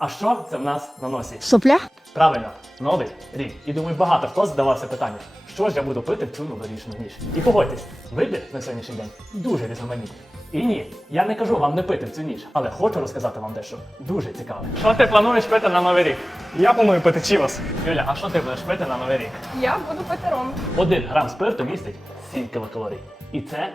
А що це в нас на носі? Сопля? Правильно, новий рік. І думаю, багато хто задавався питання, що ж я буду пити в цю новорічну ніч. І погодьтесь, вибір на сьогоднішній день дуже різноманітний. І ні, я не кажу вам не пити в цю ніч, але хочу розказати вам дещо дуже цікаве. Що ти плануєш пити на новий рік? Я планую пити чівас. Юля, а що ти будеш пити на новий рік? Я буду пити ром. Один грам спирту містить 7 кілокалорій. І це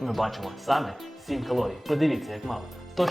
ми бачимо саме 7 калорій. Подивіться, як мало. Тож,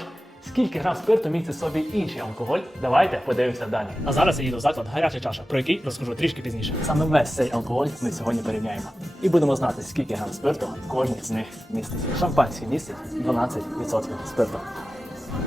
скільки грам спирту містить собі інший алкоголь, давайте подивимося далі. А зараз я їду в заклад гаряча чаша, про який розкажу трішки пізніше. Саме весь цей алкоголь ми сьогодні порівняємо. І будемо знати, скільки грам спирту кожен з них містить. Шампанське містить 12% спирту.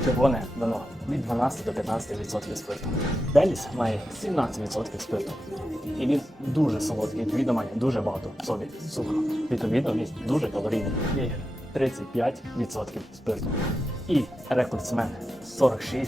Червоне вино від 12 до 15% спирту. Беліс має 17% спирту. І він дуже солодкий, відповідно має дуже багато в собі цукру. Відповідно, він дуже калорійний. Єгер 35% спирту. І рекордсмен 46%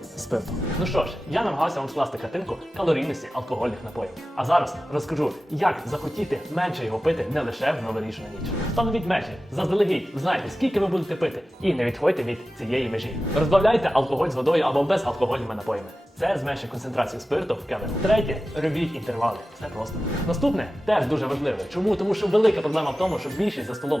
спирту. Ну що ж, я намагався вам скласти картинку калорійності алкогольних напоїв. А зараз розкажу, як захотіти менше його пити не лише в новорічну ніч. Встановіть межі, заздалегідь, знайте, скільки ви будете пити, і не відходьте від цієї межі. Розбавляйте алкоголь з водою або безалкогольними напоями. Це зменшує концентрацію спирту в келиху. Третє, робіть інтервали. Все просто. Наступне теж дуже важливе. Чому? Тому що велика проблема в тому, що більшість за столом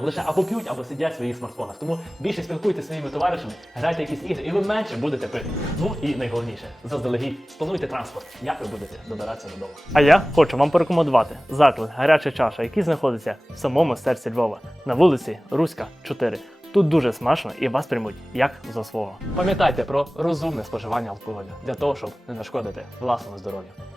лише або п'ють, або сидять в своїх смартфонах. Тому більше спілкуйтесь зі своїми товаришами, грайте якісь ігри, і ви менше будете пити. Ну і найголовніше, заздалегідь сплануйте транспорт, як ви будете добиратися додому. А я хочу вам порекомендувати заклад гаряча чаша, який знаходиться в самому серці Львова на вулиці Руська, 4. Тут дуже смачно і вас приймуть як за свого. Пам'ятайте про розумне споживання алкоголю для того, щоб не нашкодити власному здоров'ю.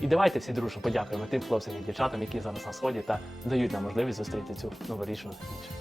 І давайте всі дружно подякуємо тим хлопцям і дівчатам, які зараз на сході та дають нам можливість зустріти цю новорічну ніч.